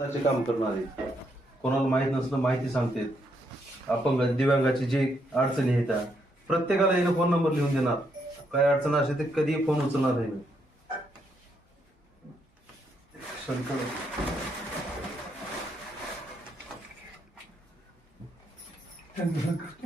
काम करणारे कोणाला माहीत नसलं माहिती सांगतेत अपंग दिव्यांगाची जी अडचणी आहेत त्या प्रत्येकाला येणं फोन नंबर लिहून देणार. काय अडचण असेल ते कधीही फोन उचलणार आहे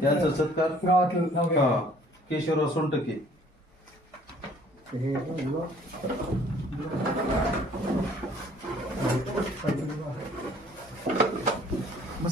यांचा सत्कार?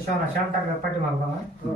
शाळा शाळा टाकला पाठीमाग हो.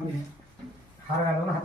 आणि हार घालून हात.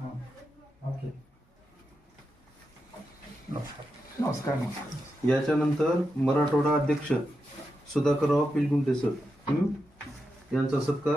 हा. ओके नमस्कार नमस्कार याच्यानंतर मराठवाडा अध्यक्ष सुधाकरराव पिलगुंटे सर हं? यांचा सत्कार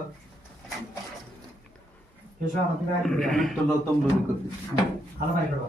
हे शाळा तुम्ही. विठ्ठलराव तंबोली करते आला पाहिजे बघा.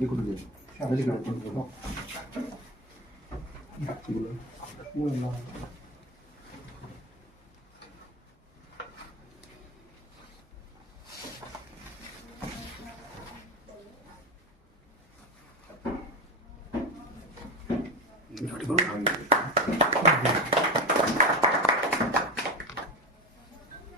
इकडे दे. अलीकडे. इकडे.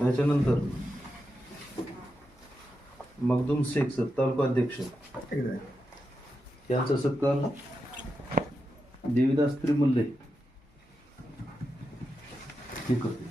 याच्यानंतर मखदूम शेख सर तालुका अध्यक्ष. यांचा सत्कार देवीदास त्रिमल्ले हे करते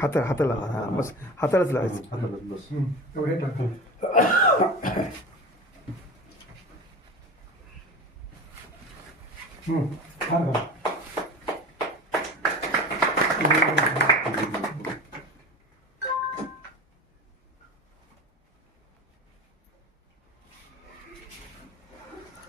हात हाताला हा बस हातालाच लावायचं. हाताला बस. Hı, pardon.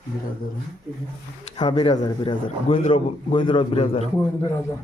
Birader. Ha birader birader. Govindrav Govindrav birader. Govind birader.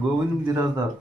Govind birader.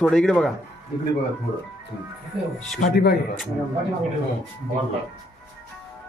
थोडं इकडे बघा. इकडे बघा थोडं. पाठीमागे.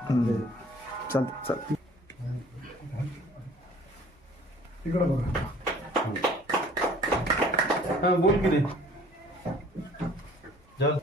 हं. चालते चालते इकडे बघा. हा बोल की रे. चल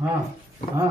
हा हा.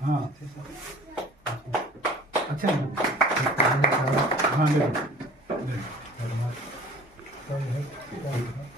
हा. अच्छा.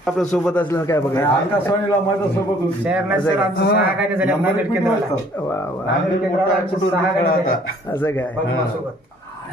आपल्यासोबत असलं काय बघा आकाशवाणीला माझ्यासोबत होती. शहर नाही सर आमचं सहा गाड्या झाल्या नंबर नांदेड किती केंद्राला वाजता? वा वा. नांदेड केंद्राला आमच्या सहा गाड्या खेळा झाल्या. असं काय.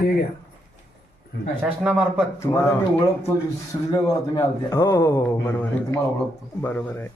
हे. घ्या शासनामार्फत. तुम्हाला मी ओळखतो सुजलेवर तुम्ही आलते. हो हो हो बरोबर मी आहे. तुम्हाला ओळखतो. बरोबर आहे.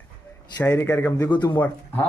शायरी कार्यक्रम दिगो तुम वाट. हा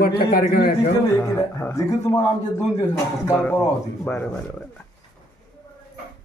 वाटचा तुम्ही- कार्यक्रम आहे का? तुम्हाला आमचे दोन दिवस लागतात काल परवा होती. बरं बरं बरं.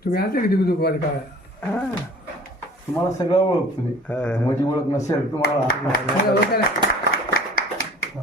तुम्ही आलते का दिगू दुपारी काय हा. तुम्हाला सगळं ओळखतो मी. हा. माझी ओळख नसेल तुम्हाला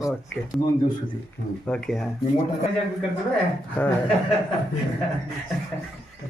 ओके. दोन दिवस होते. ओके हा. मी मोठा. हा.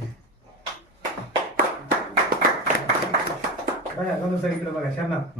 बघा, दोन इकडे बघा शहरात